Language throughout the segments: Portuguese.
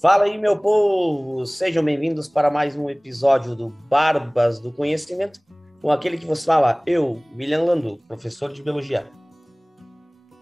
Fala aí, meu povo! Sejam bem-vindos para mais um episódio do Barbas do Conhecimento, com aquele que vos fala, eu, William Landu, professor de Biologia.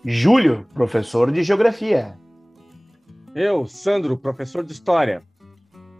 Júlio, professor de Geografia. Eu, Sandro, professor de História.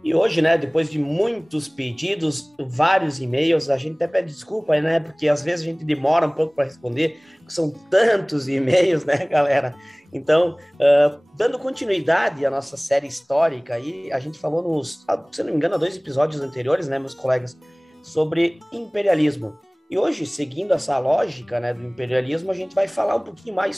E hoje, né, depois de muitos pedidos, vários e-mails, a gente até pede desculpa, né, porque às vezes a gente demora um pouco para responder, são tantos e-mails, né, galera? Então, uh, dando continuidade à nossa série histórica aí, a gente falou nos, ah, se não me engano, dois episódios anteriores, né, meus colegas, sobre imperialismo. E hoje, seguindo essa lógica, né, do imperialismo, a gente vai falar um pouquinho mais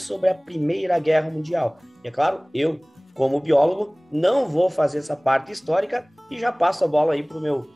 sobre a Primeira Guerra Mundial. E é claro, eu, como biólogo, não vou fazer essa parte histórica e já passo a bola aí para o meu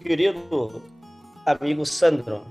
querido amigo Sandro.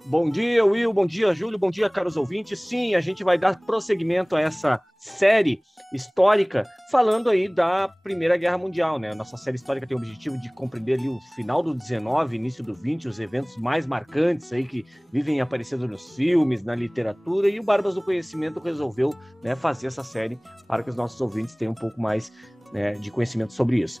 Bom dia, Will. Bom dia, Júlio. Bom dia, caros ouvintes. Sim, a gente vai dar prosseguimento a essa série histórica falando aí da Primeira Guerra Mundial, né? Nossa série histórica tem o objetivo de compreender ali o final do 19, início do 20, os eventos mais marcantes aí que vivem aparecendo nos filmes, na literatura, e o Barbas do Conhecimento resolveu né, fazer essa série para que os nossos ouvintes tenham um pouco mais né, de conhecimento sobre isso.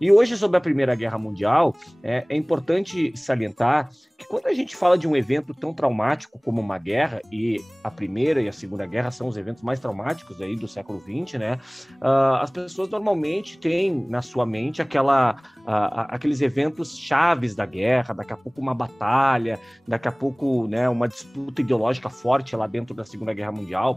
E hoje, sobre a Primeira Guerra Mundial, é, é, importante salientar que quando a gente fala de um evento tão traumático como uma guerra, e a Primeira e a Segunda Guerra são os eventos mais traumáticos aí do século XX, né, uh, as pessoas normalmente têm na sua mente aquela, uh, aqueles eventos chaves da guerra, daqui a pouco uma batalha, daqui a pouco né, uma disputa ideológica forte lá dentro da Segunda Guerra Mundial,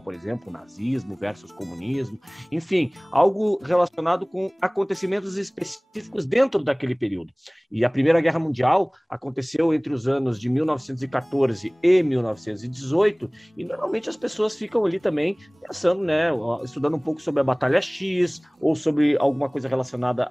por exemplo, nazismo versus comunismo, enfim, algo relacionado com acontecimentos específicos dentro daquele período. E a Primeira Guerra Mundial aconteceu entre os anos de 1914 e 1918, e normalmente as pessoas ficam ali também pensando, né, estudando um pouco sobre a Batalha X, ou sobre alguma coisa relacionada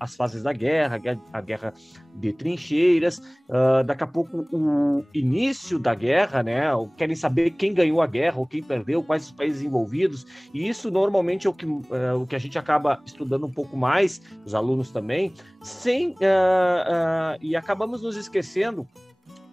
às fases da guerra, a guerra de trincheiras. Uh, daqui a pouco, o início da guerra, né, querem saber quem ganhou a guerra ou quem perdeu, quais os países envolvidos, e isso normalmente é o que, uh, o que a gente acaba estudando estudando um pouco mais, os alunos também, sem uh, uh, e acabamos nos esquecendo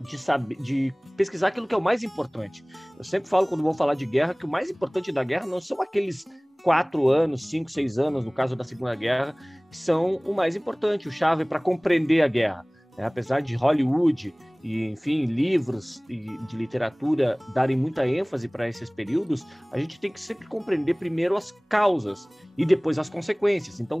de saber, de pesquisar aquilo que é o mais importante. Eu sempre falo quando vou falar de guerra que o mais importante da guerra não são aqueles quatro anos, cinco, seis anos, no caso da Segunda Guerra, que são o mais importante, o chave para compreender a guerra. É, apesar de Hollywood e, enfim, livros de literatura darem muita ênfase para esses períodos, a gente tem que sempre compreender primeiro as causas e depois as consequências. Então,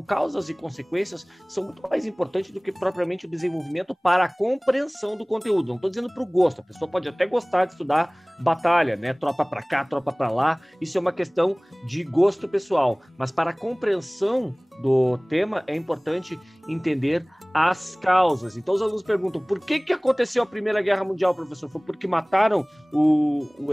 causas e consequências são muito mais importantes do que propriamente o desenvolvimento para a compreensão do conteúdo. Não estou dizendo para o gosto, a pessoa pode até gostar de estudar batalha, né? Tropa para cá, tropa para lá. Isso é uma questão de gosto pessoal, mas para a compreensão do tema é importante entender as causas. Então, os alunos perguntam por que, que aconteceu Primeira Guerra Mundial, professor? Foi porque mataram o, o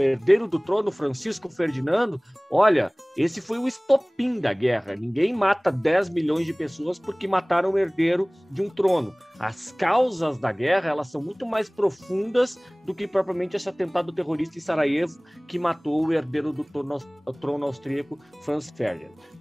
herdeiro do trono, Francisco Ferdinando? Olha, esse foi o estopim da guerra. Ninguém mata 10 milhões de pessoas porque mataram o herdeiro de um trono. As causas da guerra elas são muito mais profundas do que propriamente esse atentado terrorista em Sarajevo que matou o herdeiro do trono, trono austríaco, Franz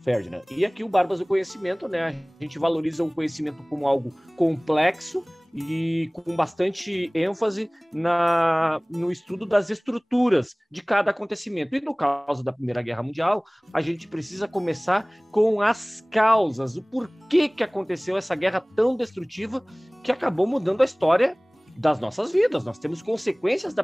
Ferdinand. E aqui o Barbas do Conhecimento, né? A gente valoriza o conhecimento como algo complexo e com bastante ênfase na, no estudo das estruturas de cada acontecimento. E no caso da Primeira Guerra Mundial, a gente precisa começar com as causas, o porquê que aconteceu essa guerra tão destrutiva que acabou mudando a história das nossas vidas. Nós temos consequências da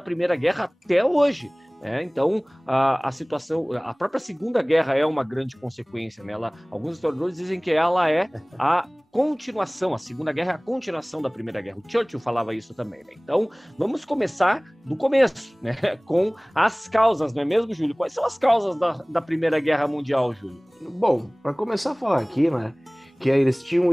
Primeira Guerra até hoje. É, então, a, a, situação, a própria Segunda Guerra é uma grande consequência. Né? Alguns historiadores dizem que ela é a continuação, a Segunda Guerra é a continuação da Primeira Guerra. O Churchill falava isso também. Né? Então, vamos começar do começo, né? com as causas, não é mesmo, Júlio? Quais são as causas da, da Primeira Guerra Mundial, Júlio? Bom, para começar a falar aqui, né? que eles tinham o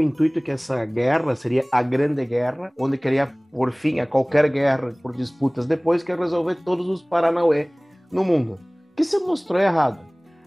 intuito que essa guerra seria a grande guerra, onde queria por fim a qualquer guerra por disputas depois, que resolver todos os Paranauê no mundo, que se mostrou errado.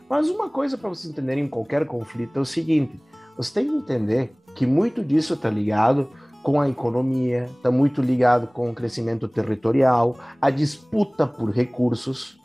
Mas uma coisa para vocês entenderem em qualquer conflito é o seguinte: você tem que entender que muito disso está ligado com a economia, está muito ligado com o crescimento territorial, a disputa por recursos.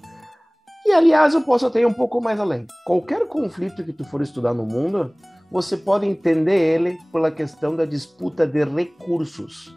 E aliás, eu posso até ir um pouco mais além. Qualquer conflito que tu for estudar no mundo, você pode entender ele pela questão da disputa de recursos.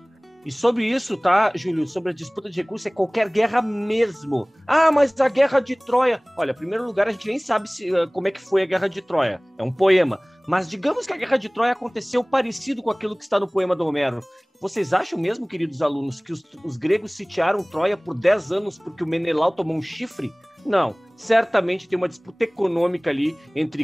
E sobre isso, tá, Júlio? Sobre a disputa de recursos, é qualquer guerra mesmo. Ah, mas a guerra de Troia. Olha, em primeiro lugar, a gente nem sabe se, eh, como é que foi a guerra de Troia. É um poema. Mas digamos que a Guerra de Troia aconteceu parecido com aquilo que está no poema do Homero. Vocês acham mesmo, queridos alunos, que os, os gregos sitiaram Troia por 10 anos porque o Menelau tomou um chifre? Não. Certamente tem uma disputa econômica ali entre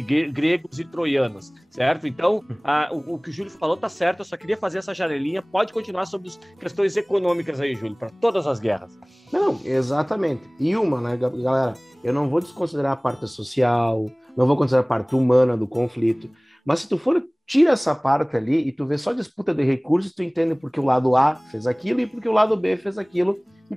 gregos e troianos, certo? Então, a, o, o, que o Júlio falou tá certo, eu só queria fazer essa janelinha. Pode continuar sobre as questões econômicas aí, Júlio, para todas as guerras. Não, exatamente. E uma, né, galera? Eu não vou desconsiderar a parte social, não vou considerar a parte humana do conflito, mas se tu for tira essa parte ali e tu vê só disputa de recursos, tu entende porque o lado A fez aquilo e porque o lado B fez aquilo e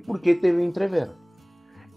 porque teve um entrever.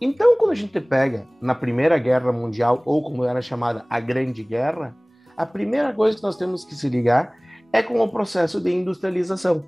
Então, quando a gente pega na Primeira Guerra Mundial, ou como era chamada a Grande Guerra, a primeira coisa que nós temos que se ligar é com o processo de industrialização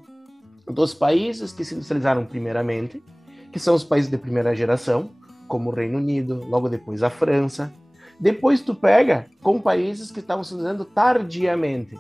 dos países que se industrializaram primeiramente, que são os países de primeira geração, como o Reino Unido, logo depois a França. Depois tu pega com países que estavam se industrializando tardiamente.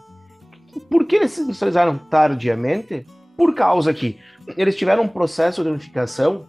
Por que eles se industrializaram tardiamente? Por causa que eles tiveram um processo de unificação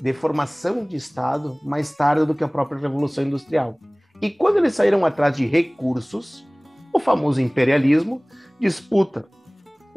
de formação de Estado mais tarde do que a própria Revolução Industrial. E quando eles saíram atrás de recursos, o famoso imperialismo disputa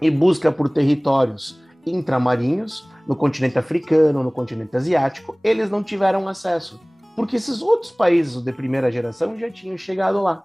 e busca por territórios intramarinhos no continente africano, no continente asiático, eles não tiveram acesso, porque esses outros países de primeira geração já tinham chegado lá.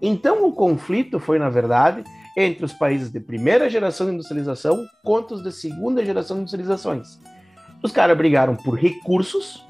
Então o conflito foi, na verdade, entre os países de primeira geração de industrialização contra os de segunda geração de industrializações. Os caras brigaram por recursos,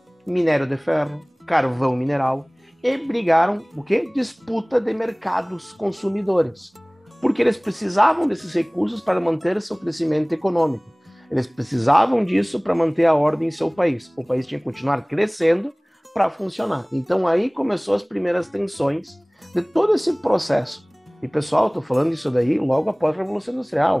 minério de ferro, carvão mineral, e brigaram o quê? Disputa de mercados consumidores. Porque eles precisavam desses recursos para manter seu crescimento econômico. Eles precisavam disso para manter a ordem em seu país. O país tinha que continuar crescendo para funcionar. Então aí começou as primeiras tensões de todo esse processo. E pessoal, estou falando isso daí logo após a Revolução Industrial,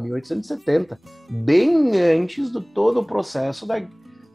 1870, bem antes do todo o processo da,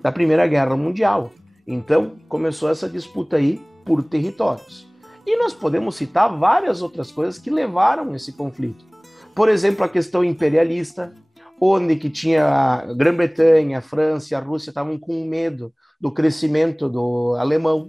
da Primeira Guerra Mundial. Então começou essa disputa aí por territórios. E nós podemos citar várias outras coisas que levaram esse conflito. Por exemplo, a questão imperialista, onde que tinha a Grã-Bretanha, a França a Rússia estavam com medo do crescimento do alemão,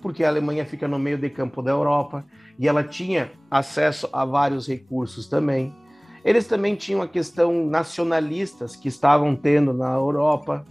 porque a Alemanha fica no meio de campo da Europa e ela tinha acesso a vários recursos também. Eles também tinham a questão nacionalistas que estavam tendo na Europa,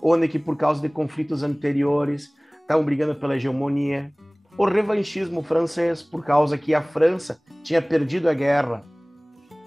onde que por causa de conflitos anteriores estavam brigando pela hegemonia. O revanchismo francês, por causa que a França tinha perdido a guerra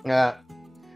é,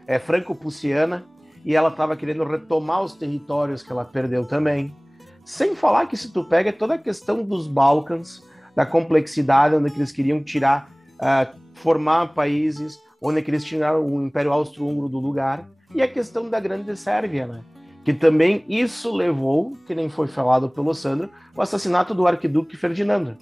é, franco-prussiana e ela estava querendo retomar os territórios que ela perdeu também. Sem falar que se tu pega toda a questão dos Balcãs, da complexidade, onde eles queriam tirar, uh, formar países, onde eles tiraram o Império Austro-Húngaro do lugar, e a questão da Grande Sérvia, né? Que também isso levou, que nem foi falado pelo Sandro, o assassinato do arquiduque Ferdinando,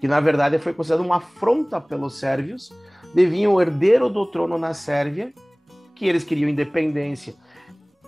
que na verdade foi considerado uma afronta pelos sérvios, deviam o herdeiro do trono na Sérvia, que eles queriam independência,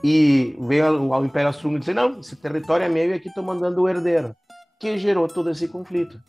e veio ao Império Austro-Húngaro dizer, não, esse território é meu e aqui estou mandando o herdeiro, que gerou todo esse conflito.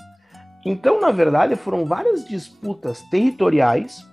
Então, na verdade, foram várias disputas territoriais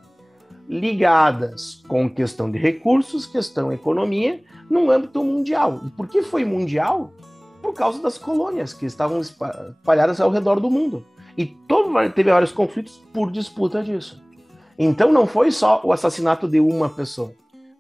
ligadas com questão de recursos, questão economia, no âmbito mundial. E por que foi mundial? Por causa das colônias que estavam espalhadas ao redor do mundo. E todo, teve vários conflitos por disputa disso. Então não foi só o assassinato de uma pessoa.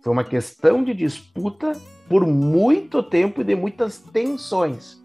Foi uma questão de disputa por muito tempo e de muitas tensões.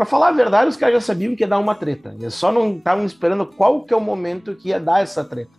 Para falar a verdade, os caras já sabiam que ia dar uma treta. Eles só não estavam esperando qual que é o momento que ia dar essa treta.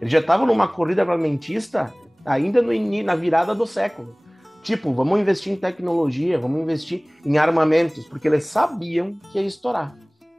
Eles já estavam numa corrida armamentista ainda no, na virada do século. Tipo, vamos investir em tecnologia, vamos investir em armamentos, porque eles sabiam que ia estourar.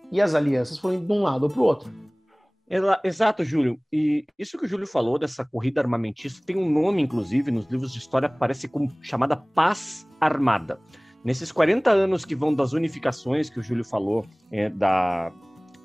E as alianças foram de um lado para o outro. Exato, Júlio. E isso que o Júlio falou dessa corrida armamentista tem um nome, inclusive, nos livros de história, aparece como chamada paz armada. Nesses 40 anos que vão das unificações que o Júlio falou, é, da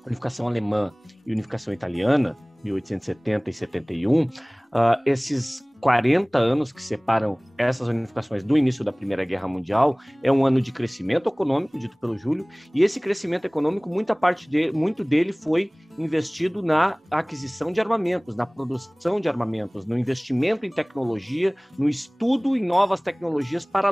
unificação alemã e unificação italiana, 1870 e 71, uh, ah, esses 40 anos que separam essas unificações do início da Primeira Guerra Mundial é um ano de crescimento econômico, dito pelo Júlio, e esse crescimento econômico, muita parte de, muito dele foi investido na aquisição de armamentos, na produção de armamentos, no investimento em tecnologia, no estudo em novas tecnologias para a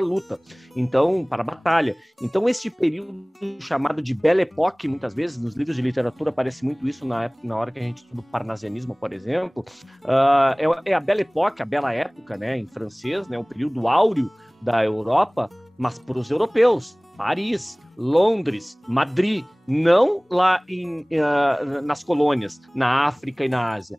luta, então, para a batalha. Então, esse período chamado de Belle Époque, muitas vezes, nos livros de literatura aparece muito isso na, na hora que a gente estuda o parnasianismo, por exemplo, uh, é, é, a Belle Époque, a Bela Época, né, em francês, né, o período áureo da Europa, mas para os europeus, Paris, Londres, Madrid, não lá em, uh, nas colônias, na África e na Ásia.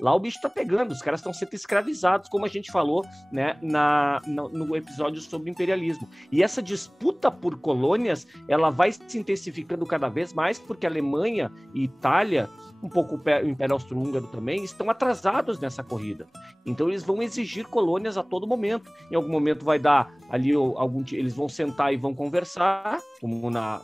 Lá o bicho está pegando, os caras estão sendo escravizados, como a gente falou né, na, no, no, episódio sobre imperialismo. E essa disputa por colônias, ela vai se intensificando cada vez mais, porque Alemanha e Itália um pouco o Império Austro-Húngaro também, estão atrasados nessa corrida. Então eles vão exigir colônias a todo momento. Em algum momento vai dar ali algum eles vão sentar e vão conversar, como na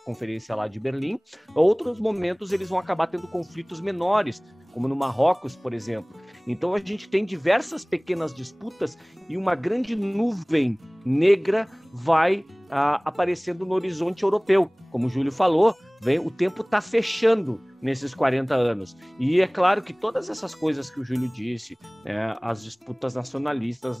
conferência lá de Berlim. Outros momentos eles vão acabar tendo conflitos menores, como no Marrocos, por exemplo. Então a gente tem diversas pequenas disputas e uma grande nuvem negra vai ah, aparecendo no horizonte europeu. Como o Júlio falou, vem, o tempo está fechando nesses 40 anos. E é claro que todas essas coisas que o Júlio disse, né, as disputas nacionalistas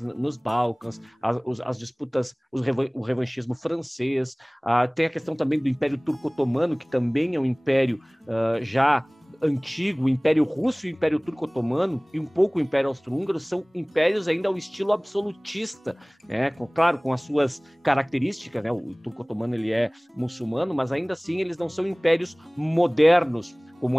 nos Balcãs, as, as disputas, o revanchismo francês, uh, tem a questão também do Império Turco-Otomano, que também é um império uh, já antigo, o Império Russo o Império Turco-Otomano e um pouco o Império Austro-Húngaro são impérios ainda ao estilo absolutista, né? Com, claro, com as suas características, né? O Turco-Otomano ele é muçulmano, mas ainda assim eles não são impérios modernos como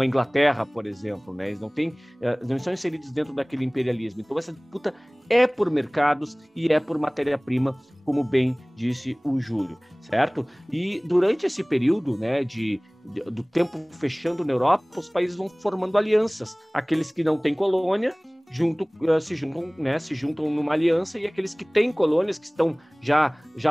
a Inglaterra, por exemplo, né? Eles não têm, eh, não estão inseridos dentro daquele imperialismo. Então essa disputa é por mercados e é por matéria-prima, como bem disse o Júlio, certo? E durante esse período, né, de, de, do tempo fechando na Europa, os países vão formando alianças. Aqueles que não têm colônia junto, uh, se juntam, né, se juntam numa aliança e aqueles que têm colônias que estão já já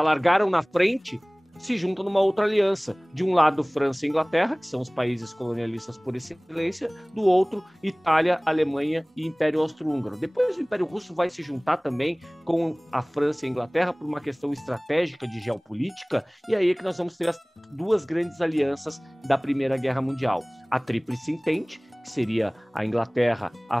largaram na frente se juntam numa outra aliança. De um lado, França e Inglaterra, que são os países colonialistas por excelência, do outro, Itália, Alemanha e Império Austro-Húngaro. Depois, o Império Russo vai se juntar também com a França e a Inglaterra por uma questão estratégica de geopolítica, e aí é que nós vamos ter as duas grandes alianças da Primeira Guerra Mundial: a Tríplice Entente, que seria a Inglaterra, a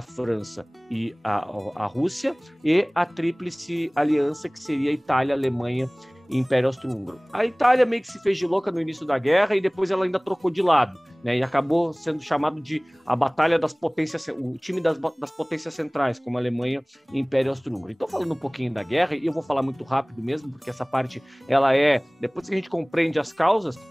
França e a, a Rússia, e a Tríplice Aliança, que seria Itália, Alemanha Império Austro-Húngaro. A Itália meio que se fez de louca no início da guerra e depois ela ainda trocou de lado, né? E acabou sendo chamado de a Batalha das Potências, o time das, das potências centrais, como Alemanha e Império Austro-Húngaro. Então, falando um pouquinho da guerra, e eu vou falar muito rápido mesmo, porque essa parte, ela é, depois que a gente compreende as causas,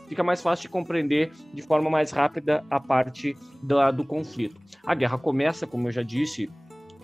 fica mais fácil de compreender de forma mais rápida a parte da, do conflito. A guerra começa, como eu já disse,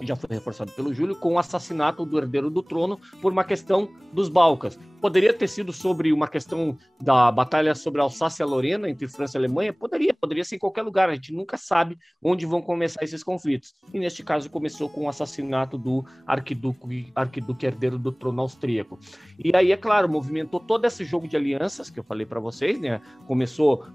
já foi reforçado pelo Júlio, com o assassinato do herdeiro do trono por uma questão dos Balcãs. Poderia ter sido sobre uma questão da batalha sobre a Alsácia-Lorena entre França e Alemanha? Poderia, poderia ser em qualquer lugar. A gente nunca sabe onde vão começar esses conflitos. E neste caso começou com o assassinato do arquiduque, arquiduque herdeiro do trono austríaco. E aí, é claro, movimentou todo esse jogo de alianças que eu falei para vocês, né? Começou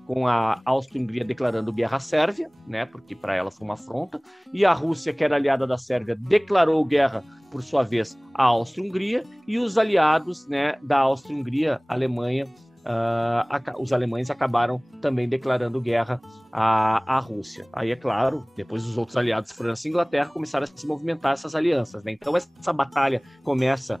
com a Áustria-Hungria declarando guerra à Sérvia, né? Porque para ela foi uma afronta, e a Rússia, que era aliada da Sérvia, declarou guerra por sua vez, a Áustria-Hungria e os aliados né, da Áustria-Hungria, Alemanha, uh, os alemães acabaram também declarando guerra à, à Rússia. Aí, é claro, depois os outros aliados, França e Inglaterra, começaram a se movimentar essas alianças. Né? Então, essa batalha começa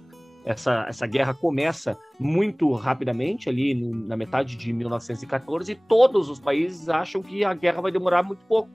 essa, essa guerra começa muito rapidamente, ali no, na metade de 1914, e todos os países acham que a guerra vai demorar muito pouco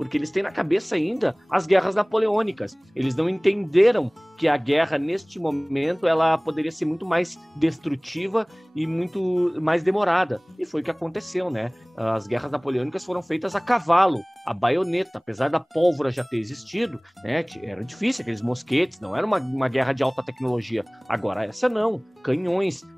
porque eles têm na cabeça ainda as guerras napoleônicas. Eles não entenderam que a guerra neste momento ela poderia ser muito mais destrutiva e muito mais demorada. E foi o que aconteceu, né? As guerras napoleônicas foram feitas a cavalo, a baioneta, apesar da pólvora já ter existido, né? Era difícil aqueles mosquetes, não era uma, uma guerra de alta tecnologia. Agora essa não, canhões,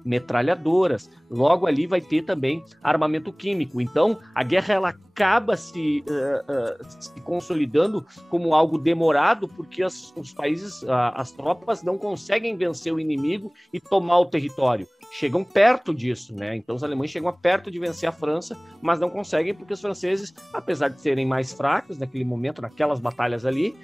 metralhadoras. Logo ali vai ter também armamento químico. Então a guerra ela acaba se, uh, uh, se consolidando como algo demorado porque as, os países, uh, as tropas não conseguem vencer o inimigo e tomar o território. Chegam perto disso, né? Então os alemães chegam perto de vencer a França, mas não conseguem porque os franceses, apesar de serem mais fracos naquele momento, naquelas batalhas ali,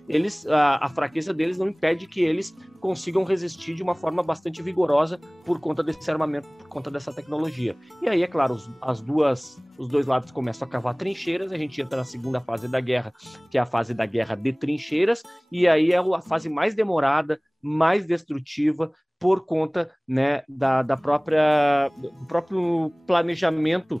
eles a, a fraqueza deles não impede que eles consigam resistir de uma forma bastante vigorosa por conta desse armamento, por conta dessa tecnologia. E aí, é claro, os, as duas, os dois lados começam a cavar trincheiras, a gente entra na segunda fase da guerra, que é a fase da guerra de trincheiras, e aí é a fase mais demorada, mais destrutiva, por conta né, da, da própria, do próprio planejamento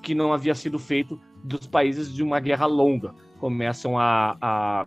que não havia sido feito dos países de uma guerra longa. Começam a, a a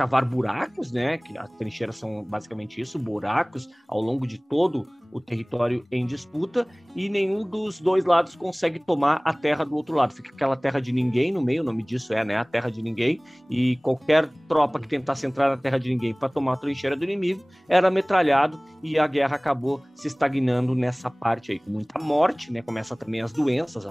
cavar buracos, né? Que as trincheiras são basicamente isso, buracos ao longo de todo o território em disputa e nenhum dos dois lados consegue tomar a terra do outro lado. Fica aquela terra de ninguém no meio, o nome disso é, né, a terra de ninguém, e qualquer tropa que tentasse entrar na terra de ninguém para tomar a trincheira do inimigo era metralhado e a guerra acabou se estagnando nessa parte aí, com muita morte, né, começa também as doenças a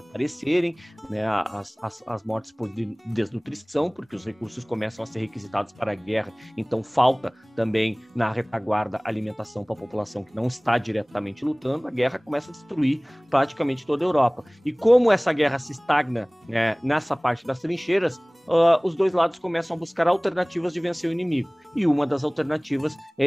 aparecerem, né, as, as, as mortes por desnutrição, porque os recursos começam a ser requisitados para a guerra, então falta também na retaguarda alimentação para a população que não está diretamente diretamente lutando, a guerra começa a destruir praticamente toda a Europa. E como essa guerra se estagna né, nessa parte das trincheiras, uh, os dois lados começam a buscar alternativas de vencer o inimigo. E uma das alternativas é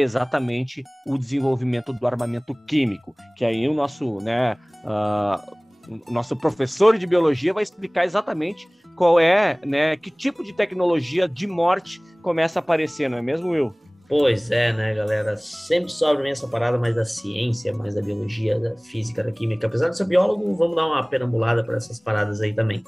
exatamente o desenvolvimento do armamento químico, que aí o nosso, né, uh, nosso professor de biologia vai explicar exatamente qual é, né, que tipo de tecnologia de morte começa a aparecer, não é mesmo, Will? Pois é, né, galera? Sempre sobra essa parada mais da ciência, mais da biologia, da física, da química. Apesar de ser biólogo, vamos dar uma perambulada para essas paradas aí também.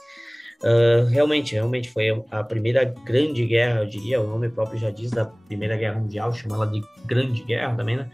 Uh, realmente, realmente foi a primeira grande guerra, eu diria, o nome próprio já diz da Primeira Guerra Mundial, chama ela de Grande Guerra também, né?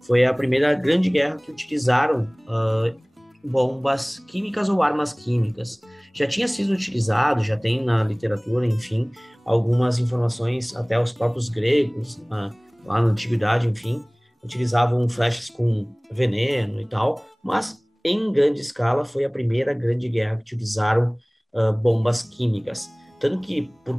Foi a primeira grande guerra que utilizaram uh, bombas químicas ou armas químicas. Já tinha sido utilizado, já tem na literatura, enfim, algumas informações, até os próprios gregos, lá na antiguidade, enfim, utilizavam flechas com veneno e tal, mas em grande escala foi a primeira grande guerra que utilizaram uh, bombas químicas. Tanto que, por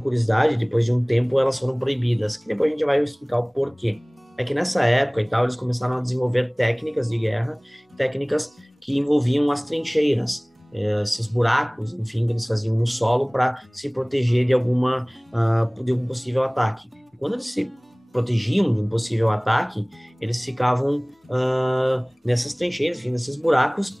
curiosidade, depois de um tempo elas foram proibidas, que depois a gente vai explicar o porquê. É que nessa época e tal, eles começaram a desenvolver técnicas de guerra, técnicas que envolviam as trincheiras, esses buracos, enfim, que eles faziam no solo para se proteger de alguma uh, de um possível ataque. Quando eles se protegiam de um possível ataque, eles ficavam uh, nessas trincheiras, enfim, nesses buracos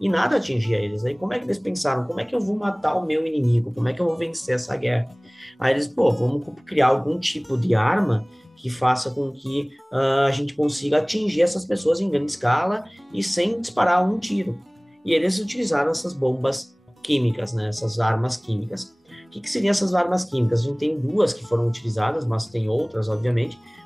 e nada atingia eles. Aí como é que eles pensaram? Como é que eu vou matar o meu inimigo? Como é que eu vou vencer essa guerra? Aí eles, pô, vamos criar algum tipo de arma que faça com que uh, a gente consiga atingir essas pessoas em grande escala e sem disparar um tiro. E eles utilizaram essas bombas químicas, né, essas armas químicas. O que, que seriam essas armas químicas? A gente tem duas que foram utilizadas, mas tem outras, obviamente,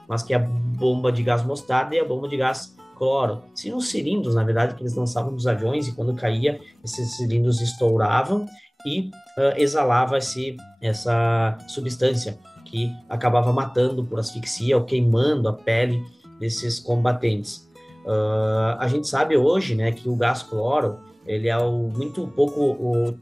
mas que é a bomba de gás mostarda e a bomba de gás cloro. Seriam cilindros, na verdade, que eles lançavam dos aviões e quando caía, esses cilindros estouravam e uh, exalava esse, essa substância que acabava matando por asfixia ou queimando a pele desses combatentes. Uh, a gente sabe hoje, né, que o gás cloro ele é o, muito pouco o,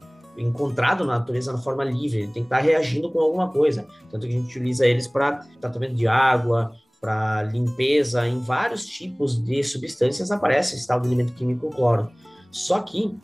encontrado na natureza na forma livre, ele tem que estar reagindo com alguma coisa. Tanto que a gente utiliza eles para tratamento de água, para limpeza, em vários tipos de substâncias aparece esse tal de elemento químico cloro. Só que,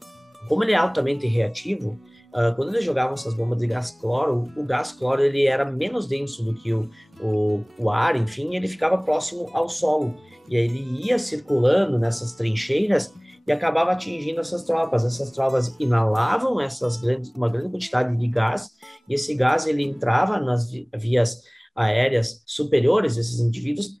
como ele é altamente reativo, uh, quando eles jogavam essas bombas de gás cloro, o gás cloro ele era menos denso do que o, o, o ar, enfim, ele ficava próximo ao solo. E aí ele ia circulando nessas trincheiras e acabava atingindo essas tropas. Essas tropas inalavam essas grandes, uma grande quantidade de gás, e esse gás ele entrava nas vias aéreas superiores desses indivíduos,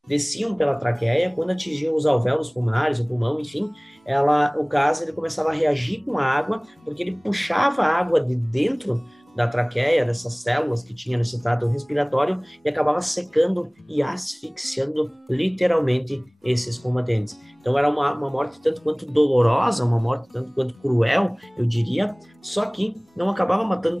desciam pela traqueia, quando atingiam os alvéolos pulmonares, o pulmão, enfim, ela, o gás ele começava a reagir com a água, porque ele puxava a água de dentro da traqueia, dessas células que tinha nesse trato respiratório, e acabava secando e asfixiando literalmente esses combatentes. Então era uma, uma morte tanto quanto dolorosa, uma morte tanto quanto cruel, eu diria, só que não acabava matando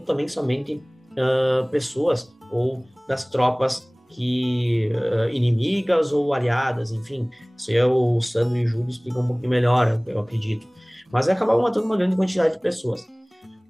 também somente uh, pessoas ou das tropas que uh, inimigas ou aliadas, enfim, isso aí é o Sandro e o Júlio explicam um pouquinho melhor, eu acredito. Mas acabava matando uma grande quantidade de pessoas.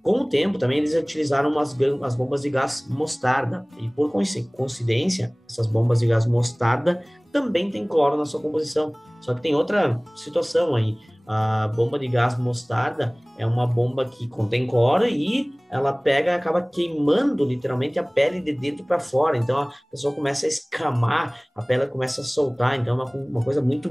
Com o tempo, também eles utilizaram umas, as bombas de gás mostarda, e por coincidência, essas bombas de gás mostarda também têm cloro na sua composição. Só que tem outra situação aí. A bomba de gás mostarda é uma bomba que contém cloro e ela pega acaba queimando literalmente a pele de dentro para fora. Então a pessoa começa a escamar, a pele começa a soltar. Então é uma, uma coisa muito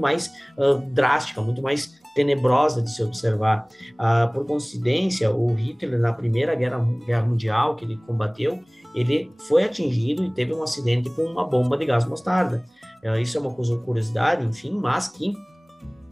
mais uh, drástica, muito mais tenebrosa de se observar. Uh, por coincidência, o Hitler, na Primeira Guerra, Guerra Mundial, que ele combateu, ele foi atingido e teve um acidente com uma bomba de gás mostarda. Uh, isso é uma curiosidade, enfim, mas que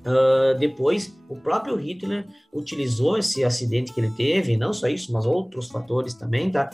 Uh, depois, o próprio Hitler utilizou esse acidente que ele teve, não só isso, mas outros fatores também, tá?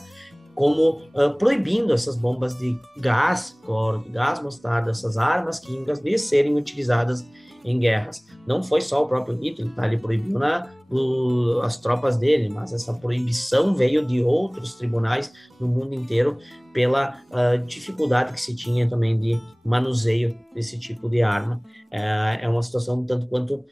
Como uh, proibindo essas bombas de gás, cloro, gás mostarda, essas armas químicas de serem utilizadas em guerras. Não foi só o próprio Hitler, tá? Ele proibiu na, o, as tropas dele, mas essa proibição veio de outros tribunais no mundo inteiro pela uh, dificuldade que se tinha também de manuseio desse tipo de arma. É, é uma situação tanto quanto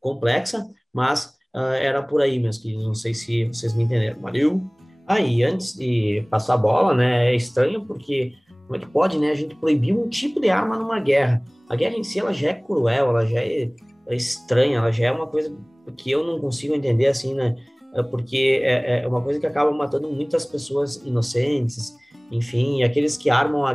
complexa, mas uh, era por aí, meus queridos. Não sei se vocês me entenderam. Valeu! Aí, antes de passar a bola, né, é estranho porque como é que pode, né, a gente proibir um tipo de arma numa guerra? A guerra em si, ela já é cruel, ela já é, é estranha, ela já é uma coisa que eu não consigo entender, assim, né, é porque é, é uma coisa que acaba matando muitas pessoas inocentes, enfim, aqueles que armam a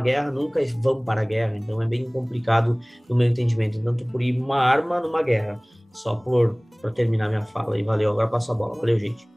guerra nunca vão para a guerra, então é bem complicado no meu entendimento, tanto por ir uma arma numa guerra, só por, por terminar minha fala, e valeu, agora passo a bola, valeu, gente.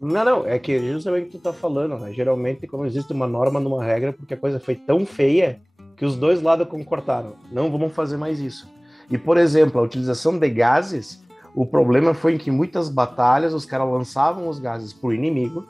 Não, não, é que justamente o que tu tá falando, né? Geralmente, como existe uma norma numa regra, porque a coisa foi tão feia que os dois lados concordaram. Não vamos fazer mais isso. E, por exemplo, a utilização de gases, o problema foi em que muitas batalhas os caras lançavam os gases pro inimigo,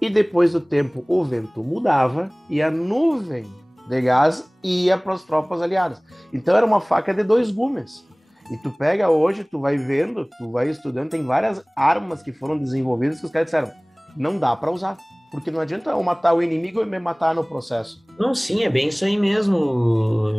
e depois do tempo o vento mudava e a nuvem de gás ia para as tropas aliadas. Então era uma faca de dois gumes. E tu pega hoje, tu vai vendo, tu vai estudando, tem várias armas que foram desenvolvidas que os caras disseram, não dá para usar. Porque não adianta eu matar o inimigo e me matar no processo. Não, sim, é bem isso aí mesmo,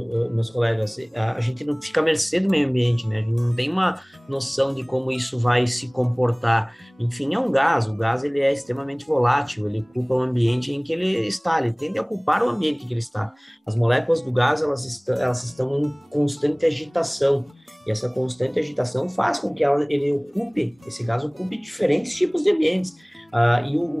meus colegas. A gente não fica à mercê do meio ambiente, né? A gente não tem uma noção de como isso vai se comportar. Enfim, é um gás. O gás ele é extremamente volátil. Ele ocupa o ambiente em que ele está. Ele tende a ocupar o ambiente em que ele está. As moléculas do gás elas elas estão em constante agitação. E essa constante agitação faz com que ela, ele ocupe, esse gás ocupe diferentes tipos de ambientes. Uh, e o, o,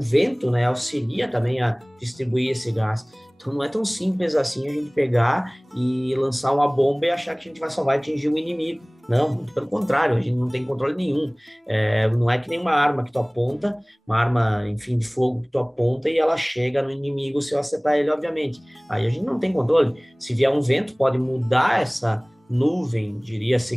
vento né, auxilia também a distribuir esse gás. Então não é tão simples assim a gente pegar e lançar uma bomba e achar que a gente vai só vai atingir o inimigo. Não, muito pelo contrário, a gente não tem controle nenhum. É, não é que nem uma arma que tu aponta, uma arma, enfim, de fogo que tu aponta e ela chega no inimigo se eu acertar ele, obviamente. Aí a gente não tem controle. Se vier um vento, pode mudar essa nuvem, diria-se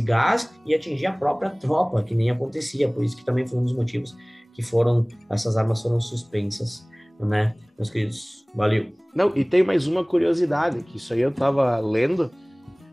gás, e atingir a própria tropa, que nem acontecia. Por isso que também foi um dos motivos que foram essas armas foram suspensas, né, meus queridos? Valeu. Não, e tem mais uma curiosidade, que isso aí eu tava lendo,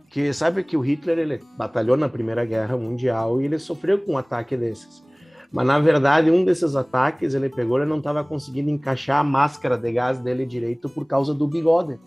que sabe que o Hitler ele batalhou na Primeira Guerra Mundial e ele sofreu com um ataque desses. Mas na verdade, um desses ataques ele pegou, ele não estava conseguindo encaixar a máscara de gás dele direito por causa do bigode,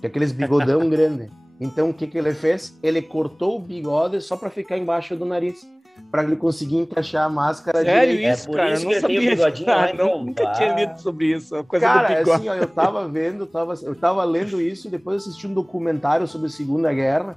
que é aqueles bigodão grande. Então o que que ele fez? Ele cortou o bigode só para ficar embaixo do nariz para ele conseguir encaixar a máscara Sério de... isso, é cara? Isso eu não sabia. Cara, não, nunca tinha lido sobre isso. coisa cara, assim, ó, eu tava vendo, tava, eu tava lendo isso e depois assisti um documentário sobre a Segunda Guerra,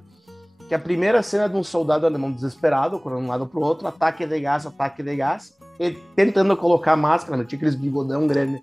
que a primeira cena de um soldado alemão desesperado, correndo de um lado pro outro, ataque de gás, ataque de gás, ele tentando colocar máscara, né? tinha aqueles bigodão grande,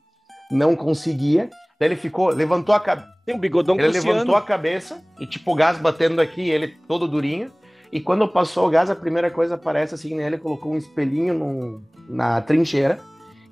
não conseguia. Daí ele ficou, levantou a cabeça. Tem um bigodão Ele levantou a cabeça e, tipo, o gás batendo aqui, ele todo durinho. E quando passou o gás, a primeira coisa aparece assim nele, colocou um espelhinho no, na trincheira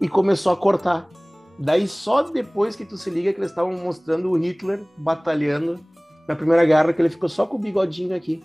e começou a cortar. Daí só depois que tu se liga que eles estavam mostrando o Hitler batalhando na Primeira Guerra, que ele ficou só com o bigodinho aqui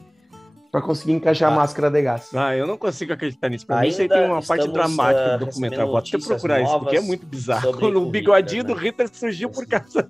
para conseguir encaixar ah. a máscara de gás. Ah, eu não consigo acreditar nisso. Pra mim, isso aí tem uma parte dramática uh, do documentário. Vou até procurar isso, porque é muito bizarro. O, o bigodinho Hitler, do Hitler surgiu por causa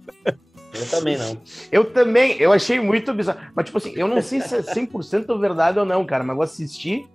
eu também não. Eu também, eu achei muito bizarro. Mas, tipo assim, eu não sei se é 100% verdade ou não, cara, mas eu assisti,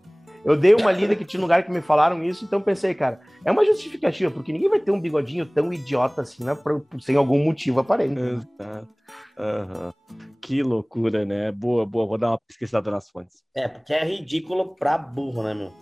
eu dei uma lida que tinha um lugar que me falaram isso, então pensei, cara, é uma justificativa, porque ninguém vai ter um bigodinho tão idiota assim, né, pra, sem algum motivo aparente. Né? Uhum. Que loucura, né? Boa, boa, vou dar uma pesquisada nas fontes. É, porque é ridículo pra burro, né, meu?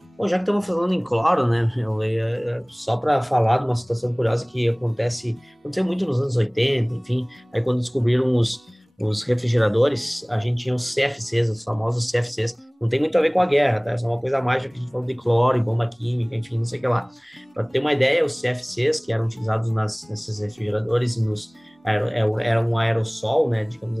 Bom, já que estamos falando em cloro, né, eu, é, só para falar de uma situação curiosa que acontece, aconteceu muito nos anos 80, enfim, aí quando descobriram os, os refrigeradores, a gente tinha os CFCs, os famosos CFCs, Não tem muito a ver com a guerra, tá? É só uma coisa mágica que a gente falou de cloro e bomba química, enfim, não sei o que lá. Para ter uma ideia, os CFCs que eram utilizados nas, nesses refrigeradores e nos é, era um aerossol, né, digamos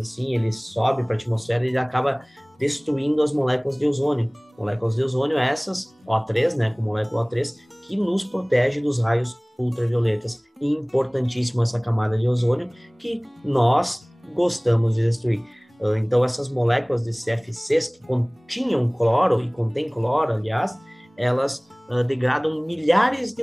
assim, ele sobe para a atmosfera e ele acaba destruindo as moléculas de ozônio. Moléculas de ozônio essas, O3, né, com molécula O3, que nos protege dos raios ultravioletas. Importantíssimo essa camada de ozônio que nós gostamos de destruir. Ah, então, essas moléculas de CFCs que continham cloro, e contém cloro, aliás, elas uh, degradam milhares de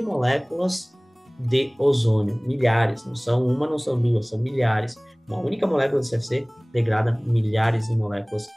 moléculas de ozônio. Milhares, não são uma, não são duas, são milhares. Uma única molécula de CFC degrada milhares de moléculas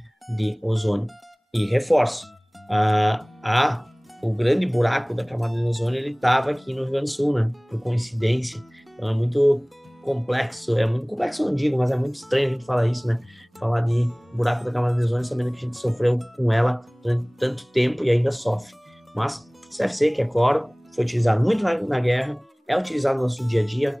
de ozônio. E reforço, a, a, o grande buraco da camada de ozônio ele estava aqui no Rio Grande do Sul, né? Por coincidência. Então é muito complexo, é muito complexo, não digo, mas é muito estranho a gente falar isso, né? Falar de buraco da camada de ozônio, sabendo que a gente sofreu com ela durante tanto tempo e ainda sofre. Mas CFC, que é cloro, foi utilizado muito na, na guerra, é utilizado no nosso dia a dia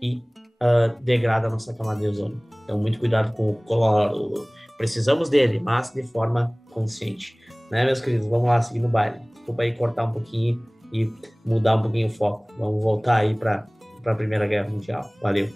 e uh, degrada a nossa camada de ozônio. Então, muito cuidado com o cloro. Precisamos dele, mas de forma consciente. Né, meus queridos? Vamos lá, seguir no baile. Desculpa aí cortar um pouquinho e mudar um pouquinho o foco. Vamos voltar aí para a Primeira Guerra Mundial. Valeu.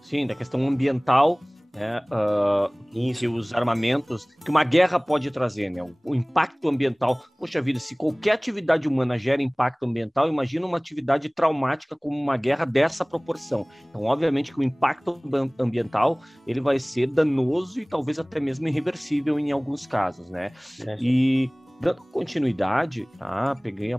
Sim, da questão ambiental né, uh, que os armamentos que uma guerra pode trazer, né, o, o, impacto ambiental. Poxa vida, se qualquer atividade humana gera impacto ambiental, imagina uma atividade traumática como uma guerra dessa proporção. Então, obviamente que o impacto ambiental ele vai ser danoso e talvez até mesmo irreversível em alguns casos, né? É. E Dando continuidade, tá? Peguei a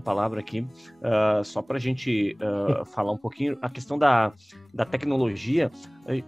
palavra aqui uh, só para a gente uh, falar um pouquinho a questão da, da tecnologia.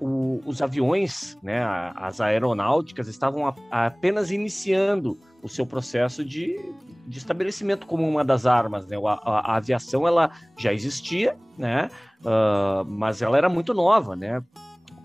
O, os aviões, né, as aeronáuticas estavam a, a apenas iniciando o seu processo de, de estabelecimento como uma das armas. Né? A, a, a aviação ela já existia, né? Uh, mas ela era muito nova, né?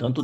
Tanto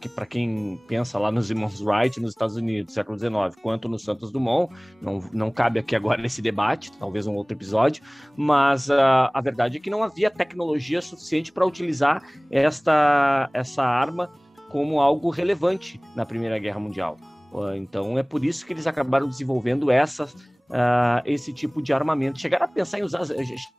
que para quem pensa lá nos irmãos Wright nos Estados Unidos, século XIX, quanto no Santos Dumont, não, não cabe aqui agora nesse debate, talvez um outro episódio, mas uh, a verdade é que não havia tecnologia suficiente para utilizar esta, essa arma como algo relevante na Primeira Guerra Mundial. Uh, então é por isso que eles acabaram desenvolvendo essas uh, esse tipo de armamento. Chegaram a pensar em usar,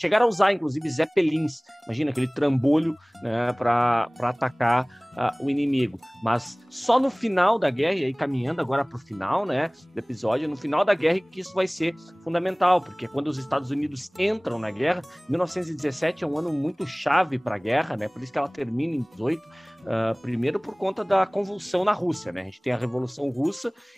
chegaram a usar inclusive zeppelins, imagina aquele trambolho né, para atacar uh, o inimigo. Mas só no final da guerra, e aí caminhando agora para o final né, do episódio, no final da guerra que isso vai ser fundamental, porque quando os Estados Unidos entram na guerra, 1917 é um ano muito chave para a guerra, né, por isso que ela termina em 18 Uh, primeiro por conta da convulsão na Rússia, né? A gente tem a Revolução Russa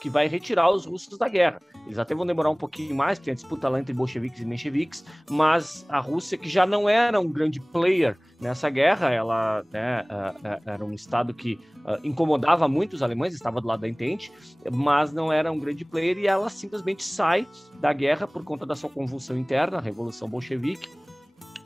que vai retirar os russos da guerra. Eles até vão demorar um pouquinho mais, tem a disputa lá entre bolcheviques e mencheviques, mas a Rússia, que já não era um grande player nessa guerra, ela né, uh, era um estado que uh, incomodava muito os alemães, estava do lado da Entente, mas não era um grande player e ela simplesmente sai da guerra por conta da sua convulsão interna, a Revolução Bolchevique,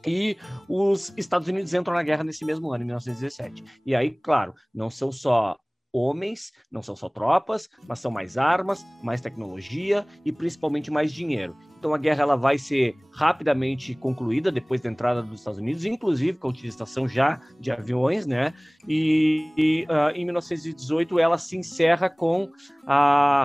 e os Estados Unidos entram na guerra nesse mesmo ano, em 1917. E aí, claro, não são só homens, não são só tropas, mas são mais armas, mais tecnologia e principalmente mais dinheiro. Então a guerra ela vai ser rapidamente concluída depois da entrada dos Estados Unidos, inclusive com a utilização já de aviões, né? E, e uh, em 1918 ela se encerra com a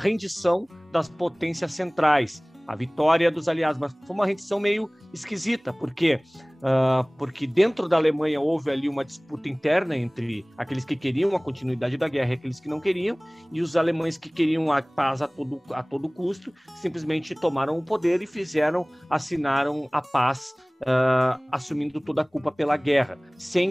rendição das potências centrais, a vitória dos aliados, mas foi uma rendição meio esquisita, porque uh, porque dentro da Alemanha houve ali uma disputa interna entre aqueles que queriam a continuidade da guerra e aqueles que não queriam, e os alemães que queriam a paz a todo, a todo custo simplesmente tomaram o poder e fizeram, assinaram a paz, uh, assumindo toda a culpa pela guerra, sem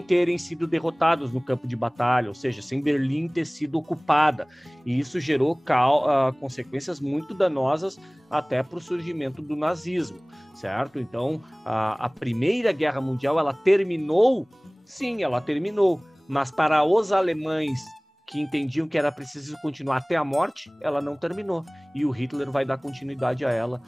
terem sido derrotados no campo de batalha, ou seja, sem Berlim ter sido ocupada. E isso gerou uh, consequências muito danosas até para o surgimento do nazismo, certo? Então, a Primeira Guerra Mundial ela terminou, sim, ela terminou, mas para os alemães que entendiam que era preciso continuar até a morte, ela não terminou. E o Hitler vai dar continuidade a ela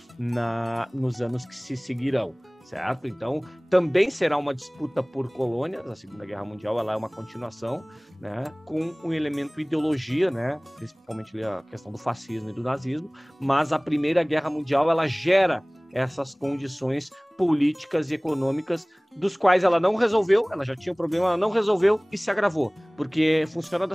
na, nos anos que se seguirão, certo? Então, também será uma disputa por colônias. A Segunda Guerra Mundial ela é uma continuação, né, com um elemento ideologia, né, principalmente a questão do fascismo e do nazismo. Mas a Primeira Guerra Mundial ela gera essas condições políticas e econômicas dos quais ela não resolveu, ela já tinha um problema, ela não resolveu e se agravou. Porque funciona da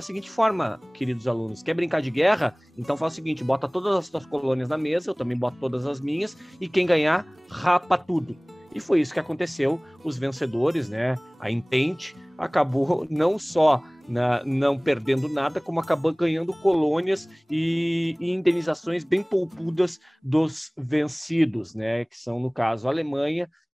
seguinte forma, queridos alunos: quer brincar de guerra? Então faz o seguinte: bota todas as suas colônias na mesa, eu também boto todas as minhas, e quem ganhar, rapa tudo. E foi isso que aconteceu. Os vencedores, né? A Intente acabou não só na, não perdendo nada, como acabou ganhando colônias e, e, indenizações bem poupudas dos vencidos, né? Que são, no caso, a Alemanha,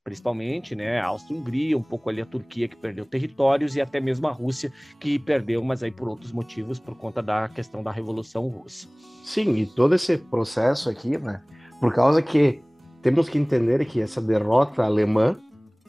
principalmente, né? A Áustria-Hungria, um pouco ali a Turquia, que perdeu territórios, e até mesmo a Rússia, que perdeu, mas aí por outros motivos, por conta da questão da Revolução Russa. Sim, e todo esse processo aqui, né? Por causa que temos que entender que essa derrota alemã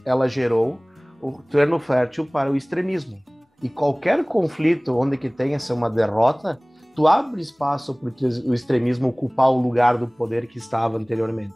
ela gerou o terreno fértil para o extremismo. E qualquer conflito onde que tenha ser uma derrota, tu abre espaço para o extremismo ocupar o lugar do poder que estava anteriormente.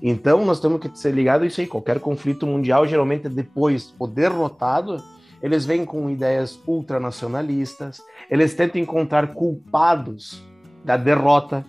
Então nós temos que ser ligados a isso aí. Qualquer conflito mundial, geralmente depois o derrotado, eles vêm com ideias ultranacionalistas, eles tentam encontrar culpados da derrota,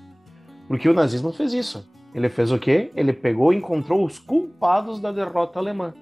porque o nazismo fez isso. Ele fez o quê? Ele pegou e encontrou os culpados da derrota alemã.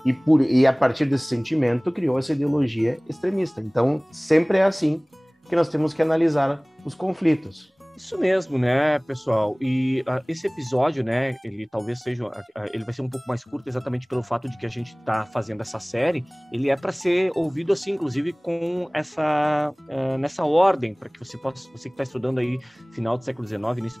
E, por, e a partir desse sentimento criou essa ideologia extremista. Então, sempre é assim que nós temos que analisar os conflitos. Isso mesmo, né, pessoal? E uh, esse episódio, né, ele talvez seja, uh, ele vai ser um pouco mais curto exatamente pelo fato de que a gente está fazendo essa série. Ele é para ser ouvido assim, inclusive com essa nessa ordem, para que você possa, você que está estudando aí final do século XIX, início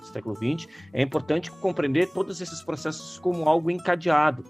do século XX, é importante compreender todos esses processos como algo encadeado.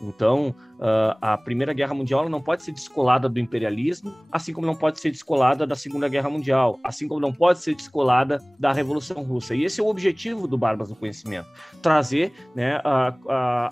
Então, uh, a Primeira Guerra Mundial não pode ser descolada do imperialismo, assim como não pode ser descolada da Segunda Guerra Mundial, assim como não pode ser descolada da Revolução Russa. E esse é o objetivo do Barbas do Conhecimento: trazer né,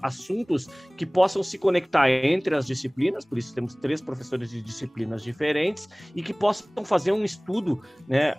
assuntos que possam se conectar entre as disciplinas, por isso temos três professores de disciplinas diferentes, e que possam fazer um estudo né,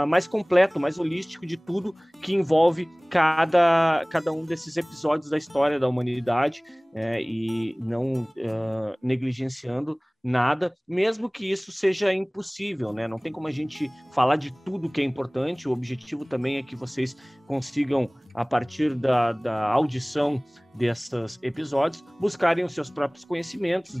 mais completo, mais holístico de tudo que envolve cada, cada um desses episódios da história da humanidade né, e não uh, negligenciando nada, mesmo que isso seja impossível, né? Não tem como a gente falar de tudo que é importante. O objetivo também é que vocês consigam, a partir da, da audição desses episódios, buscarem os seus próprios conhecimentos,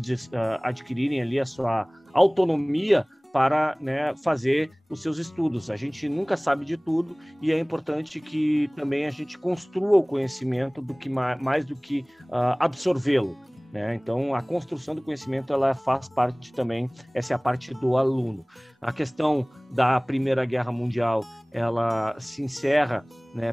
de, uh, adquirirem ali a sua autonomia para né, fazer os seus estudos. A gente nunca sabe de tudo e é importante que também a gente construa o conhecimento do que mais, do que uh, absorvê-lo. Né? Então, a construção do conhecimento ela faz parte também, essa é a parte do aluno. A questão da Primeira Guerra Mundial ela se encerra né,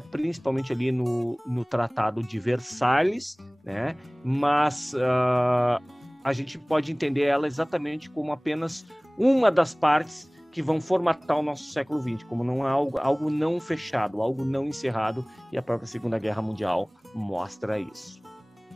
principalmente ali no, no Tratado de Versalhes, né? mas uh, a gente pode entender ela exatamente como apenas uma das partes que vão formatar o nosso século XX, como não algo, algo não fechado, algo não encerrado, e a própria Segunda Guerra Mundial mostra isso.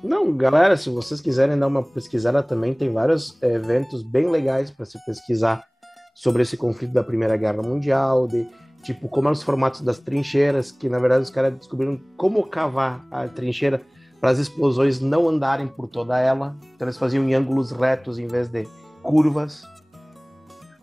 Não, galera, se vocês quiserem dar uma pesquisada também, tem vários eventos bem legais para se pesquisar sobre esse conflito da Primeira Guerra Mundial, de tipo como eram os formatos das trincheiras, que na verdade os caras descobriram como cavar a trincheira para as explosões não andarem por toda ela, então eles faziam em ângulos retos em vez de curvas.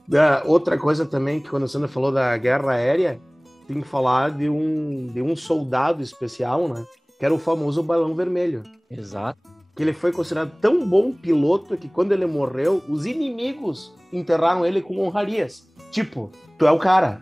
Da, outra coisa também, que quando o Sandra falou da guerra aérea, tem que falar de um, de um soldado especial, né? Que era o famoso balão vermelho. Exato. Que ele foi considerado tão bom piloto que quando ele morreu, os inimigos enterraram ele com honrarias. Tipo, tu é o cara.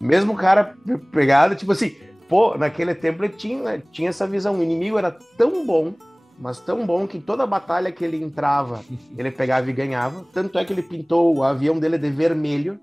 Mesmo cara pegado, tipo assim, pô, naquele tempo ele tinha, tinha essa visão. O inimigo era tão bom mas tão bom que toda batalha que ele entrava, ele pegava e ganhava. Tanto é que ele pintou o avião dele de vermelho,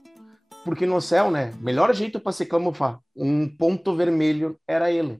porque no céu, né, melhor jeito para se camuflar, um ponto vermelho era ele.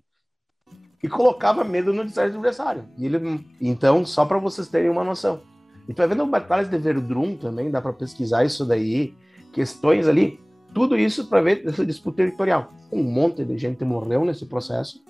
E colocava medo no adversário. E ele, então, só para vocês terem uma noção. E tu vai vendo batalhas de Verdun também, dá para pesquisar isso daí, questões ali, tudo isso para ver essa disputa territorial. Um monte de gente morreu nesse processo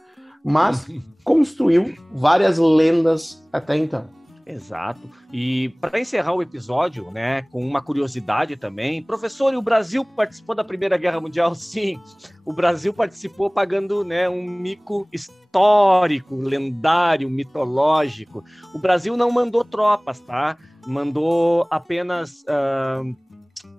mas construiu várias lendas até então. Exato. E para encerrar o episódio, né, com uma curiosidade também, professor, e o Brasil participou da Primeira Guerra Mundial? Sim, o Brasil participou pagando, né, um mico histórico, lendário, mitológico. O Brasil não mandou tropas, tá? Mandou apenas uh,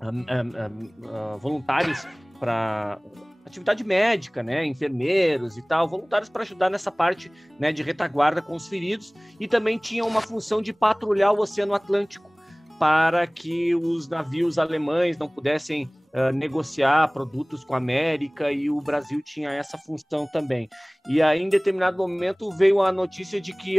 uh, voluntários para atividade médica, né, enfermeiros e tal, voluntários para ajudar nessa parte, né, de retaguarda com os feridos e também tinha uma função de patrulhar o Oceano Atlântico para que os navios alemães não pudessem uh, negociar produtos com a América e o Brasil tinha essa função também. E aí, em determinado momento, veio a notícia de que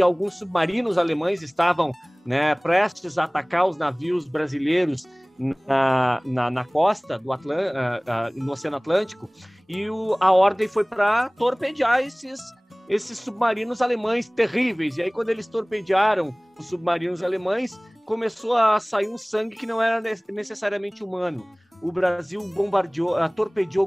alguns submarinos alemães estavam né, prestes a atacar os navios brasileiros na, na, na costa do Atl uh, uh, no Oceano Atlântico e o, a ordem foi para torpedear esses esses submarinos alemães terríveis. E aí, quando eles torpedearam os submarinos alemães, começou a sair um sangue que não era necessariamente humano. O Brasil bombardeou, torpedeou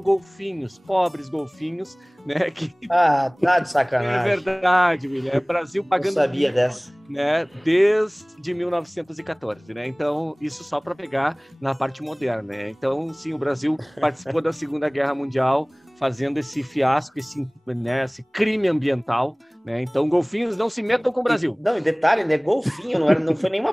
golfinhos, pobres golfinhos, né? Que... Ah, tá de sacanagem. É verdade, William. É Brasil pagando. Eu sabia dessa. Né, desde 1914, né? Então, isso só para pegar na parte moderna, né? Então, sim, o Brasil participou da Segunda Guerra Mundial fazendo esse fiasco, esse, né, esse crime ambiental, né? Então, golfinhos não se metam com o Brasil. E, não, e detalhe, né? Golfinho não, era, não foi nenhuma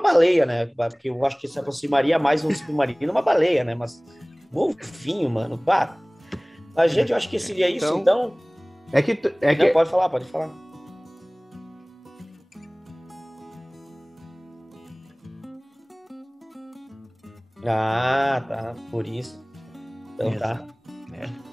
baleia, né? Porque eu acho que se aproximaria mais um submarino uma baleia, né? Mas golfinho, mano, pá. A gente, eu acho que seria isso, então. então... É que. É que... Não, pode falar, pode falar. Ah, tá. Por isso. Então tá. É.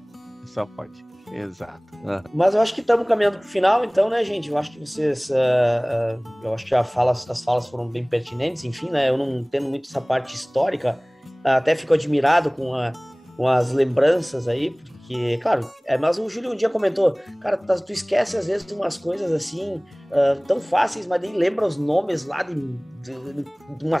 Só pode. Exato. Ah. Mas eu acho que estamos caminhando para o final, então, né, gente? Eu acho que vocês. Uh, uh, eu acho que a fala, as falas foram bem pertinentes, enfim, né? Eu não entendo muito essa parte histórica. Até fico admirado com, a, com as lembranças aí, porque, claro, é, mas o Júlio um dia comentou, cara, tu, tu esquece às vezes umas coisas assim, uh, tão fáceis, mas nem lembra os nomes lá de, de, de uma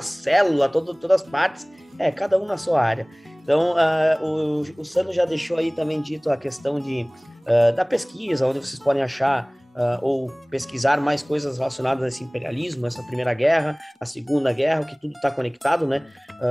célula, todo, todas as partes. É, cada um na sua área. Então, uh, o, o já deixou aí também dito a questão de, uh, da pesquisa, onde vocês podem achar uh, ou pesquisar mais coisas relacionadas a esse imperialismo, essa Primeira Guerra, a Segunda Guerra, que tudo está conectado, né?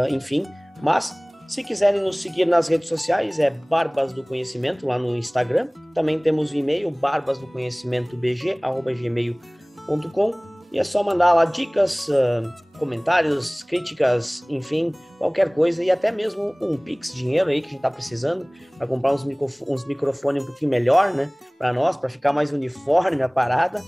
enfim, mas se quiserem nos seguir nas redes sociais, é Barbas do Conhecimento lá no Instagram. Também temos o e-mail barbasdoconhecimentobg@gmail.com e é só mandar lá dicas, uh, comentários, críticas, enfim, qualquer coisa. E até mesmo um Pix, dinheiro aí que a gente tá precisando para comprar uns, microf uns microfones um pouquinho melhor, né? Para nós, para ficar mais uniforme a parada.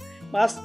Mas,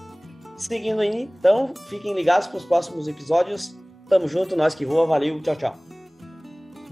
seguindo aí, então, fiquem ligados para os próximos episódios. Tamo junto, nós que voa. Valeu, tchau, tchau.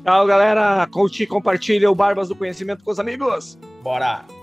Tchau, galera. Curte, compartilha o Barbas do Conhecimento com os amigos. Bora!